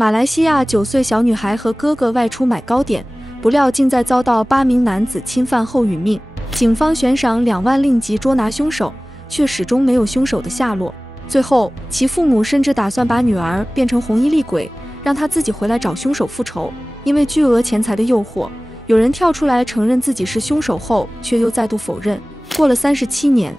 马来西亚九岁小女孩和哥哥外出买糕点，不料竟在遭到八名男子侵犯后殒命。警方悬赏两万令吉捉拿凶手，却始终没有凶手的下落。最后，其父母甚至打算把女儿变成红衣厉鬼，让她自己回来找凶手复仇。因为巨额钱财的诱惑，有人跳出来承认自己是凶手后，却又再度否认。过了三十七年，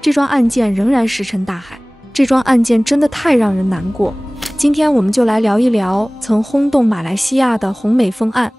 这桩案件仍然石沉大海。这桩案件真的太让人难过。今天我们就来聊一聊曾轰动马来西亚的红美凤案。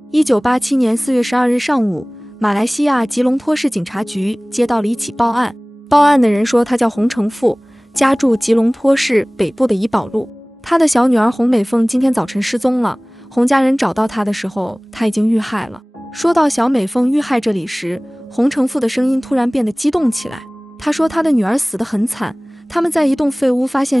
一九八七年四月十二日上午，马来西亚吉隆坡市警察局接到了一起报案。报案的人说，他叫洪成富，家住吉隆坡市北部的怡保路。他的小女儿洪美凤今天早晨失踪了。洪家人找到他的时候，他已经遇害了。说到小美凤遇害这里时，洪成富的声音突然变得激动起来。他说他的女儿死得很惨。他们在一栋废屋发现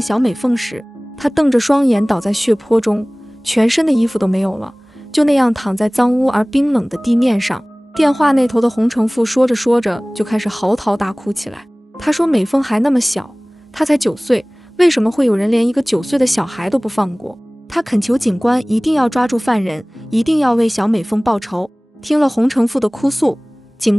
小美凤时，她瞪着双眼倒在血泊中，全身的衣服都没有了，就那样躺在脏污而冰冷的地面上。电话那头的洪成富说着说着就开始嚎啕大哭起来。他说美凤还那么小，她才九岁，为什么会有人连一个九岁的小孩都不放过？他恳求警官一定要抓住犯人，一定要为小美凤报仇。听了洪成富的哭诉，警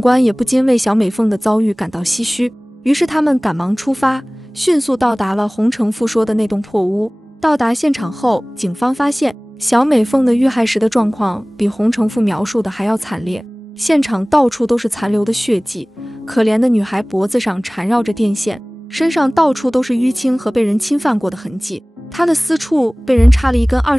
官也不禁为小美凤的遭遇感到唏嘘。于是他们赶忙出发，迅速到达了洪成富说的那栋破屋。到达现场后，警方发现小美凤的遇害时的状况比洪成富描述的还要惨烈。现场到处都是残留的血迹，可怜的女孩脖子上缠绕着电线，身上到处都是淤青和被人侵犯过的痕迹。她的私处被人插了一根二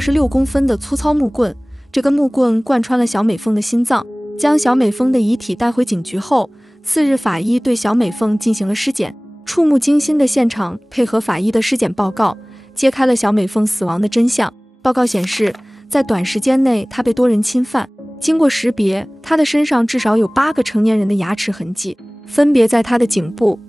十六公分的粗糙木棍，这根木棍贯穿了小美凤的心脏。将小美凤的遗体带回警局后。次日，法医对小美凤进行了尸检。触目惊心的现场配合法医的尸检报告，揭开了小美凤死亡的真相。报告显示，在短时间内，她被多人侵犯。经过识别，她的身上至少有八个成年人的牙齿痕迹，分别在她的颈部、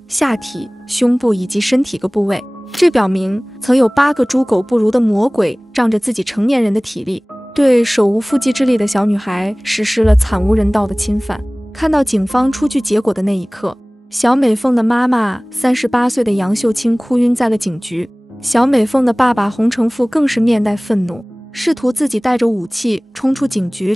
下体、胸部以及身体各部位。这表明，曾有八个猪狗不如的魔鬼，仗着自己成年人的体力，对手无缚鸡之力的小女孩实施了惨无人道的侵犯。看到警方出具结果的那一刻，小美凤的妈妈三十八岁的杨秀清哭晕在了警局。小美凤的爸爸洪成富更是面带愤怒，试图自己带着武器冲出警局，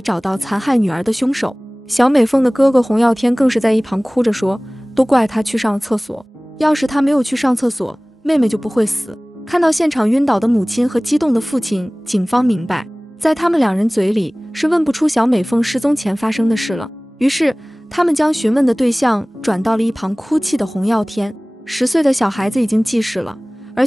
找到残害女儿的凶手。小美凤的哥哥洪耀天更是在一旁哭着说：“都怪他去上了厕所，要是他没有去上厕所，妹妹就不会死。”看到现场晕倒的母亲和激动的父亲，警方明白，在他们两人嘴里是问不出小美凤失踪前发生的事了。于是，他们将询问的对象转到了一旁哭泣的洪耀天。十岁的小孩子已经记事了，而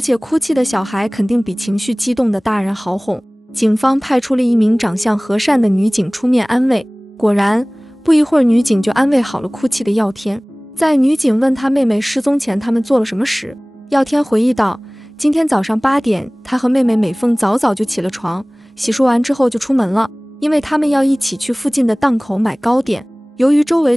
且哭泣的小孩肯定比情绪激动的大人好哄。警方派出了一名长相和善的女警出面安慰。果然，不一会儿，女警就安慰好了哭泣的耀天。在女警问他妹妹失踪前，他们做了什么时，耀天回忆道：“今天早上八点，他和妹妹美凤早早就起了床，洗漱完之后就出门了，因为他们要一起去附近的档口买糕点。”由于周围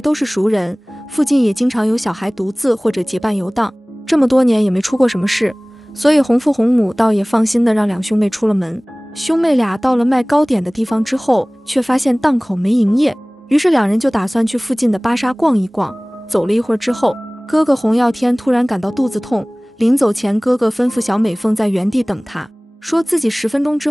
都是熟人，附近也经常有小孩独自或者结伴游荡，这么多年也没出过什么事，所以洪父洪母倒也放心的让两兄妹出了门。兄妹俩到了卖糕点的地方之后，却发现档口没营业，于是两人就打算去附近的巴沙逛一逛。走了一会儿之后，哥哥洪耀天突然感到肚子痛，临走前，哥哥吩咐小美凤在原地等他，说自己十分钟之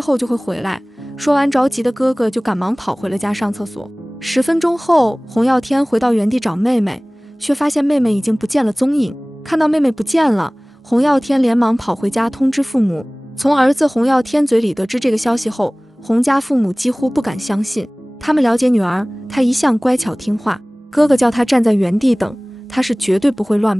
后就会回来。说完，着急的哥哥就赶忙跑回了家上厕所。十分钟后，洪耀天回到原地找妹妹，却发现妹妹已经不见了踪影。看到妹妹不见了，洪耀天连忙跑回家通知父母。从儿子洪耀天嘴里得知这个消息后，洪家父母几乎不敢相信。他们了解女儿，她一向乖巧听话，哥哥叫她站在原地等，她是绝对不会乱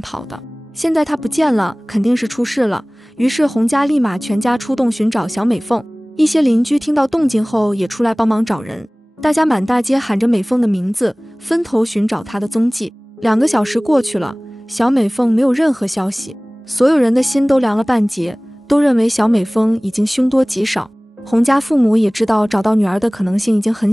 跑的。现在她不见了，肯定是出事了。于是洪家立马全家出动寻找小美凤。一些邻居听到动静后，也出来帮忙找人。大家满大街喊着美凤的名字，分头寻找她的踪迹。两个小时过去了，小美凤没有任何消息，所有人的心都凉了半截，都认为小美凤已经凶多吉少。洪家父母也知道找到女儿的可能性已经很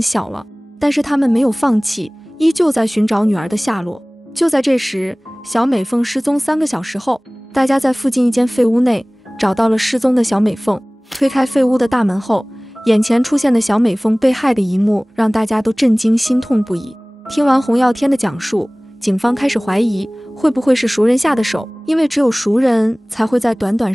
小了，但是他们没有放弃，依旧在寻找女儿的下落。就在这时，小美凤失踪三个小时后，大家在附近一间废屋内找到了失踪的小美凤。推开废屋的大门后，眼前出现的小美凤被害的一幕让大家都震惊、心痛不已。听完洪耀天的讲述，警方开始怀疑会不会是熟人下的手，因为只有熟人才会在短短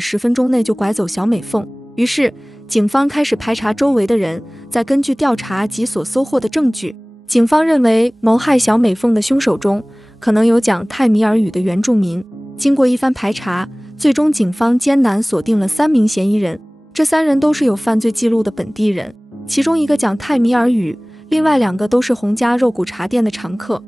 十分钟内就拐走小美凤。于是，警方开始排查周围的人，再根据调查及所搜获的证据，警方认为谋害小美凤的凶手中可能有讲泰米尔语的原住民。经过一番排查，最终警方艰难锁定了三名嫌疑人，这三人都是有犯罪记录的本地人，其中一个讲泰米尔语，另外两个都是洪家肉骨茶店的常客。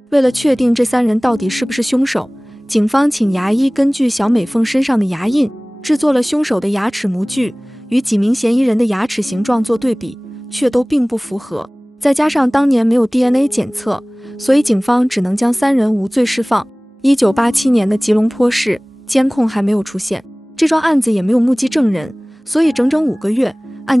为了确定这三人到底是不是凶手，警方请牙医根据小美凤身上的牙印制作了凶手的牙齿模具，与几名嫌疑人的牙齿形状做对比，却都并不符合。再加上当年没有 DNA 检测，所以警方只能将三人无罪释放。一九八七年的吉隆坡市监控还没有出现，这桩案子也没有目击证人，所以整整五个月，案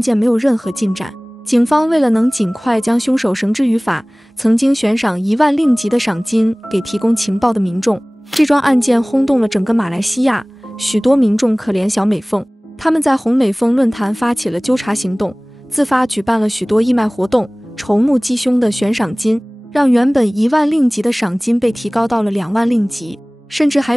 件没有任何进展。警方为了能尽快将凶手绳之于法，曾经悬赏一万令吉的赏金给提供情报的民众。这桩案件轰动了整个马来西亚，许多民众可怜小美凤，他们在红美凤论坛发起了纠察行动，自发举办了许多义卖活动，筹募缉凶的悬赏金，让原本一万令吉的赏金被提高到了两万令吉。甚至还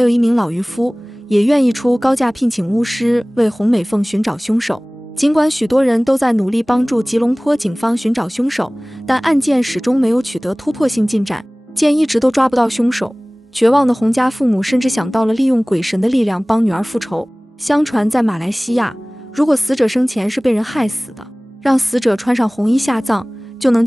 有一名老渔夫也愿意出高价聘请巫师为洪美凤寻找凶手。尽管许多人都在努力帮助吉隆坡警方寻找凶手，但案件始终没有取得突破性进展，见一直都抓不到凶手。绝望的洪家父母甚至想到了利用鬼神的力量帮女儿复仇。相传在马来西亚，如果死者生前是被人害死的，让死者穿上红衣下葬，就能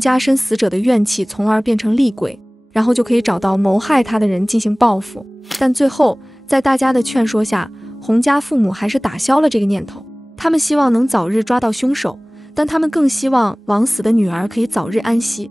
加深死者的怨气，从而变成厉鬼，然后就可以找到谋害他的人进行报复。但最后，在大家的劝说下，洪家父母还是打消了这个念头。他们希望能早日抓到凶手，但他们更希望枉死的女儿可以早日安息。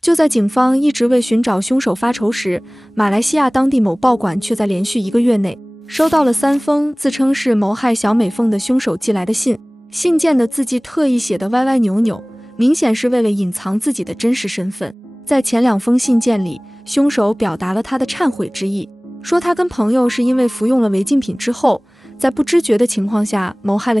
就在警方一直为寻找凶手发愁时，马来西亚当地某报馆却在连续一个月内收到了三封自称是谋害小美凤的凶手寄来的信。信件的字迹特意写得歪歪扭扭，明显是为了隐藏自己的真实身份。在前两封信件里，凶手表达了他的忏悔之意，说他跟朋友是因为服用了违禁品之后。在不知觉的情况下谋害了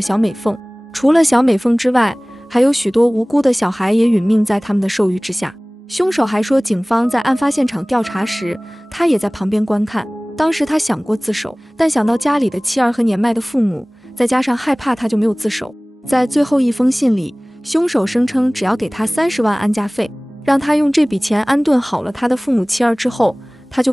小美凤。除了小美凤之外，还有许多无辜的小孩也殒命在他们的授予之下。凶手还说，警方在案发现场调查时，他也在旁边观看。当时他想过自首，但想到家里的妻儿和年迈的父母，再加上害怕，他就没有自首。在最后一封信里，凶手声称，只要给他三十万安家费，让他用这笔钱安顿好了他的父母妻儿之后，他就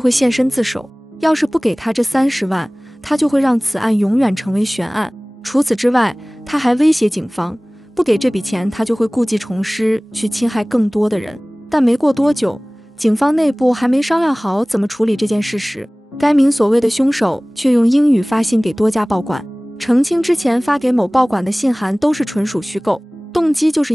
会现身自首。要是不给他这三十万，他就会让此案永远成为悬案。除此之外，他还威胁警方，不给这笔钱，他就会故技重施，去侵害更多的人。但没过多久，警方内部还没商量好怎么处理这件事时，该名所谓的凶手却用英语发信给多家报馆，澄清之前发给某报馆的信函都是纯属虚构，动机就是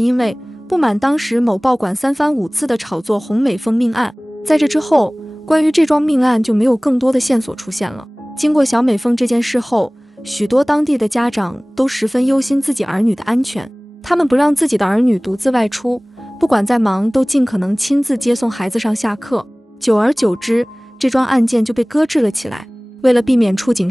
因为不满当时某报馆三番五次的炒作洪美凤命案。在这之后，关于这桩命案就没有更多的线索出现了。经过小美凤这件事后，许多当地的家长都十分忧心自己儿女的安全，他们不让自己的儿女独自外出，不管再忙都尽可能亲自接送孩子上下课。久而久之，这桩案件就被搁置了起来。为了避免触景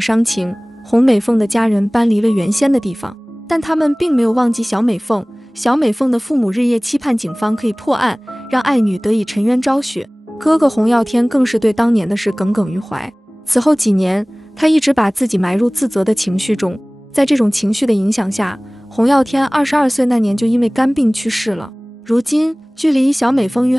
伤情，洪美凤的家人搬离了原先的地方，但他们并没有忘记小美凤。小美凤的父母日夜期盼警方可以破案，让爱女得以沉冤昭雪。哥哥洪耀天更是对当年的事耿耿于怀。此后几年，他一直把自己埋入自责的情绪中。在这种情绪的影响下，洪耀天二十二岁那年就因为肝病去世了。如今，距离小美凤遇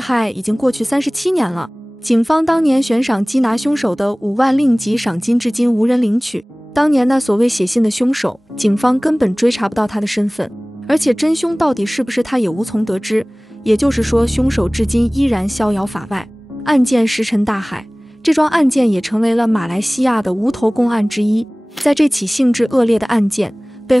害已经过去三十七年了。警方当年悬赏缉拿凶手的五万令吉赏金，至今无人领取。当年那所谓写信的凶手，警方根本追查不到他的身份，而且真凶到底是不是他也无从得知。也就是说，凶手至今依然逍遥法外，案件石沉大海。这桩案件也成为了马来西亚的无头公案之一。在这起性质恶劣的案件背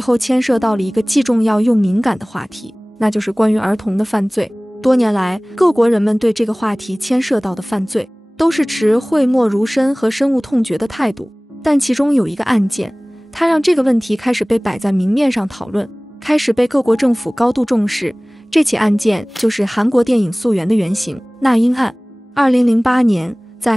后，牵涉到了一个既重要又敏感的话题，那就是关于儿童的犯罪。多年来，各国人们对这个话题牵涉到的犯罪都是持讳莫如深和深恶痛绝的态度。但其中有一个案件，它让这个问题开始被摆在明面上讨论，开始被各国政府高度重视。这起案件就是韩国电影《溯源》的原型——那英案。二零零八年。在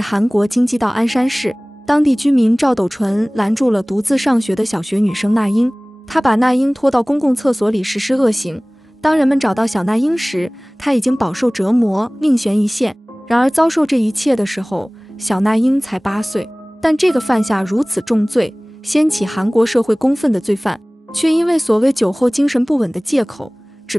韩国京畿道鞍山市，当地居民赵斗淳拦住了独自上学的小学女生那英，他把那英拖到公共厕所里实施恶行。当人们找到小那英时，她已经饱受折磨，命悬一线。然而遭受这一切的时候，小那英才八岁。但这个犯下如此重罪、掀起韩国社会公愤的罪犯，却因为所谓酒后精神不稳的借口，只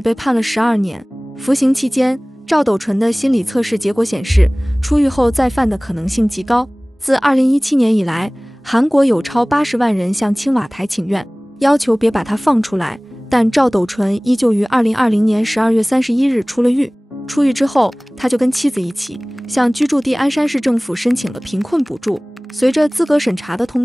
被判了十二年。服刑期间，赵斗淳的心理测试结果显示，出狱后再犯的可能性极高。自二零一七年以来，韩国有超八十万人向青瓦台请愿，要求别把他放出来。但赵斗淳依旧于二零二零年十二月三十一日出了狱。出狱之后，他就跟妻子一起向居住地安山市政府申请了贫困补助。随着资格审查的通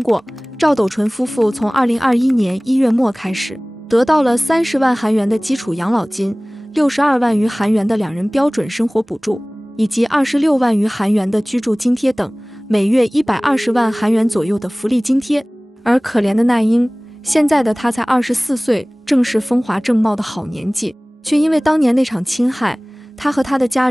过，赵斗淳夫妇从二零二一年一月末开始，得到了三十万韩元的基础养老金、六十二万余韩元的两人标准生活补助，以及二十六万余韩元的居住津贴等，每月一百二十万韩元左右的福利津贴。而可怜的那英，现在的她才二十四岁，正是风华正茂的好年纪，却因为当年那场侵害，她和她的家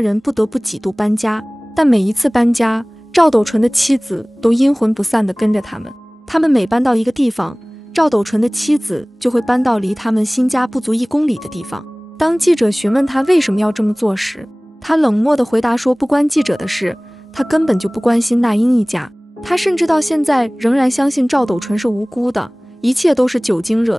人不得不几度搬家。但每一次搬家，赵斗淳的妻子都阴魂不散地跟着他们。他们每搬到一个地方，赵斗淳的妻子就会搬到离他们新家不足一公里的地方。当记者询问他为什么要这么做时，他冷漠地回答说：“不关记者的事，他根本就不关心那英一家。他甚至到现在仍然相信赵斗淳是无辜的，一切都是酒精惹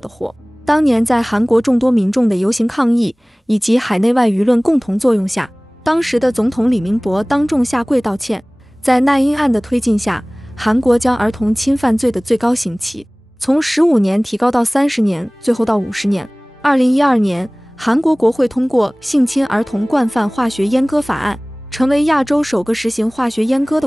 的祸。”当年在韩国众多民众的游行抗议以及海内外舆论共同作用下，当时的总统李明博当众下跪道歉。在奈英案的推进下，韩国将儿童侵犯罪的最高刑期从十五年提高到三十年，最后到五十年。二零一二年，韩国国会通过性侵儿童惯犯化学阉割法案，成为亚洲首个实行化学阉割的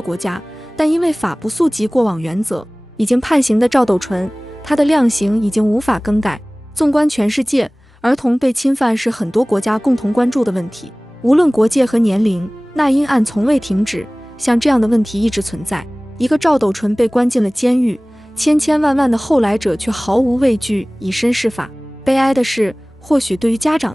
国家。但因为法不溯及过往原则，已经判刑的赵斗淳，他的量刑已经无法更改。纵观全世界，儿童被侵犯是很多国家共同关注的问题，无论国界和年龄，那英案从未停止。像这样的问题一直存在。一个赵斗淳被关进了监狱，千千万万的后来者却毫无畏惧，以身试法。悲哀的是，或许对于家长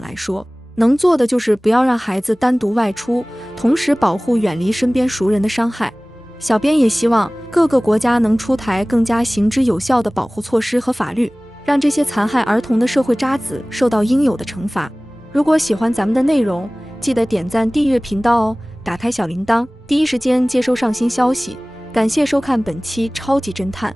来说，能做的就是不要让孩子单独外出，同时保护远离身边熟人的伤害。小编也希望各个国家能出台更加行之有效的保护措施和法律，让这些残害儿童的社会渣子受到应有的惩罚。如果喜欢咱们的内容，记得点赞、订阅频道哦。打开小铃铛，第一时间接收上新消息。感谢收看本期超级侦探，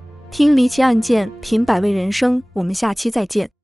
听离奇案件，品百味人生。我们下期再见。